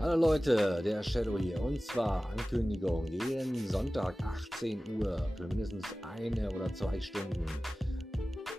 Hallo Leute, der Shadow hier und zwar Ankündigung jeden Sonntag 18 Uhr für mindestens eine oder zwei Stunden.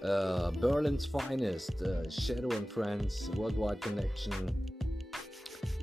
Uh, Berlin's Finest, uh, Shadow and Friends, Worldwide Connection,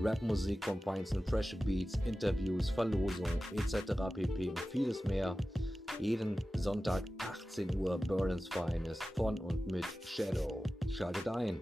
Rapmusik von Pines and Fresh Beats, Interviews, Verlosung etc. pp. und vieles mehr. Jeden Sonntag 18 Uhr Berlin's Finest von und mit Shadow. Schaltet ein.